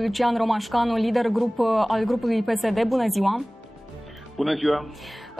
Lucian Romașcanu, lider grup al grupului PSD. Bună ziua! Bună ziua!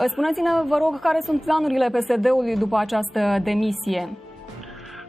Spuneți-ne, vă rog, care sunt planurile PSD-ului după această demisie?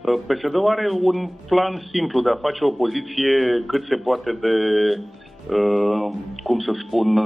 PSD-ul are un plan simplu de a face o poziție cât se poate de, cum să spun,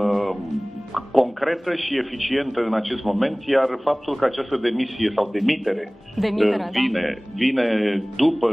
concretă și eficientă în acest moment, iar faptul că această demisie sau demitere, Demiterea, vine, da. vine după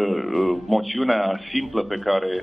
moțiunea simplă pe care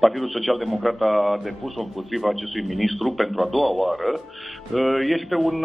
Partidul Social Democrat a depus-o împotriva acestui ministru pentru a doua oară, este un,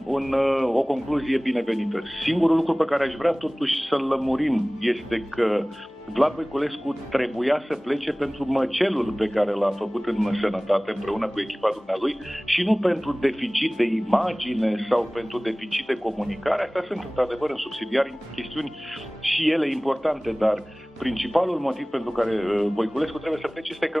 un, o concluzie binevenită. Singurul lucru pe care aș vrea totuși să-l lămurim este că Vlad Voiculescu trebuia să plece pentru măcelul pe care l-a făcut în sănătate împreună cu echipa dumnealui și nu pentru deficit de imagine sau pentru deficit de comunicare. Astea sunt într-adevăr în subsidiari chestiuni și ele importante, dar principalul motiv pentru care uh, Voiculescu trebuie să plece este că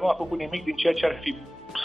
nu a făcut nimic din ceea ce ar fi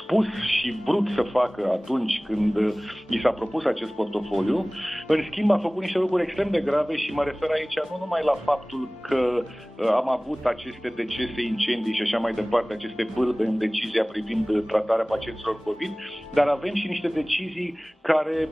spus și vrut să facă atunci când uh, i s-a propus acest portofoliu. În schimb, a făcut niște lucruri extrem de grave și mă refer aici nu numai la faptul că uh, am avut aceste decese, incendii și așa mai departe, aceste bâlbe în decizia privind tratarea pacienților COVID, dar avem și niște decizii care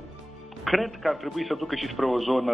cred că ar trebui să ducă și spre o zonă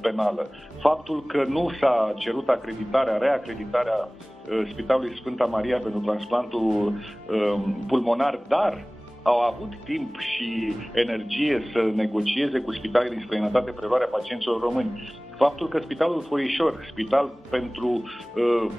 penală. Faptul că nu s-a cerut acreditarea, reacreditarea uh, Spitalului Sfânta Maria pentru transplantul uh, pulmonar, dar au avut timp și energie să negocieze cu spitalele din străinătate preluarea pacienților români. Faptul că Spitalul Foișor, spital pentru uh,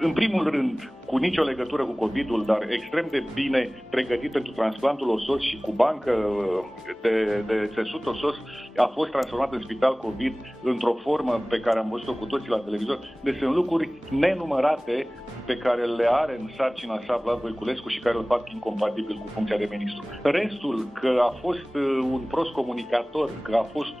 în primul rând, cu nicio legătură cu COVID-ul, dar extrem de bine pregătit pentru transplantul osos și cu bancă uh, de, de țesut osos, a fost transformat în spital COVID într-o formă pe care am văzut-o cu toții la televizor. Deci sunt lucruri nenumărate pe care le are în sarcina sa Vlad Voiculescu și care îl fac incompatibil cu funcția de ministru. Restul, că a fost uh, un prost comunicator, că a fost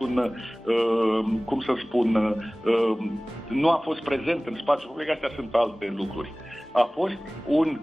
un, uh, cum să spun, uh, nu a fost prezent în spațiu public, astea sunt alte lucruri. A fost un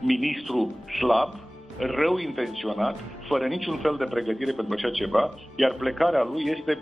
ministru slab, rău intenționat, fără niciun fel de pregătire pentru așa ceva, iar plecarea lui este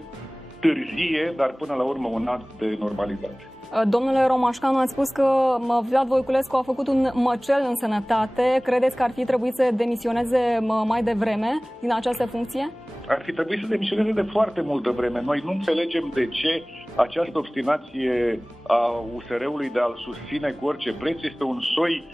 târzie, dar până la urmă un act de normalitate. Domnule Romașcanu, ați spus că Vlad Voiculescu a făcut un măcel în sănătate. Credeți că ar fi trebuit să demisioneze mai devreme din această funcție? Ar fi trebuit să demisioneze de foarte multă vreme. Noi nu înțelegem de ce această obstinație a USR-ului de a-l susține cu orice preț este un soi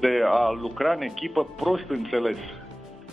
de a lucra în echipă prost înțeles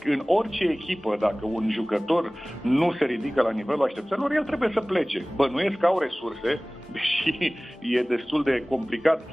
în orice echipă, dacă un jucător nu se ridică la nivelul așteptărilor, el trebuie să plece. Bănuiesc că au resurse, deși e destul de complicat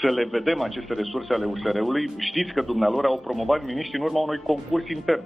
să le vedem aceste resurse ale USR-ului. Știți că dumnealor au promovat miniștri în urma unui concurs intern.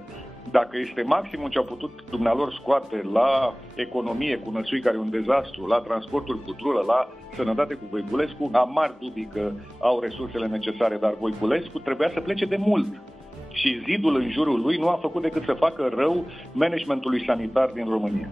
Dacă este maximul ce au putut dumnealor scoate la economie cu năsui care e un dezastru, la transportul cu trulă, la sănătate cu Voiculescu, am mari dubii că au resursele necesare, dar Voiculescu trebuia să plece de mult și zidul în jurul lui nu a făcut decât să facă rău managementului sanitar din România.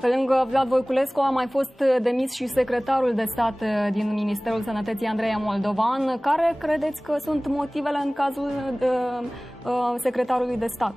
Pe lângă Vlad Voiculescu a mai fost demis și secretarul de stat din Ministerul Sănătății Andreea Moldovan. Care credeți că sunt motivele în cazul uh, uh, secretarului de stat?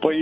Păi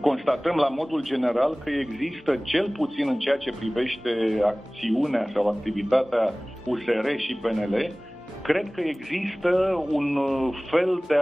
constatăm la modul general că există, cel puțin în ceea ce privește acțiunea sau activitatea USR și PNL, cred că există un uh, fel de,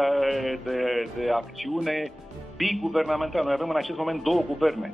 de, de acțiune biguvernamentală. Noi avem în acest moment două guverne.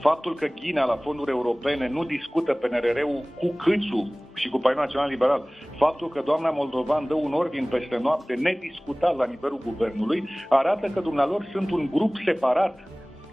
Faptul că Ghinea la fonduri europene nu discută PNRR-ul cu Câțu și cu Partidul Național Liberal, faptul că doamna Moldovan dă un ordin peste noapte nediscutat la nivelul guvernului, arată că dumnealor sunt un grup separat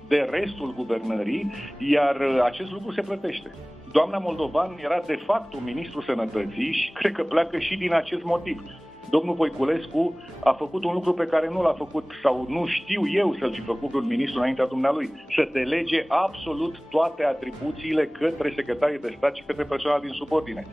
de restul guvernării, iar uh, acest lucru se plătește. Doamna Moldovan era de fapt un ministru sănătății și cred că pleacă și din acest motiv. Domnul Voiculescu a făcut un lucru pe care nu l-a făcut sau nu știu eu să-l fi făcut un ministru înaintea dumnealui, să delege absolut toate atribuțiile către secretarii de stat și către personal din subordine.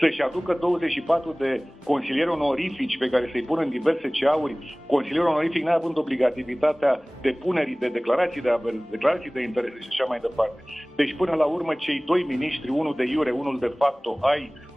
Să-și aducă 24 de consilieri onorifici pe care să-i pună în diverse ceauri, consilieri onorific neavând obligativitatea depunerii de declarații de averi, declarații de interese și așa mai departe. Deci până la urmă cei doi miniștri, unul de iure, unul de facto, ai Uh,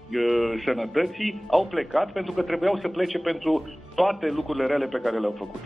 sănătății au plecat pentru că trebuiau să plece pentru toate lucrurile rele pe care le-au făcut.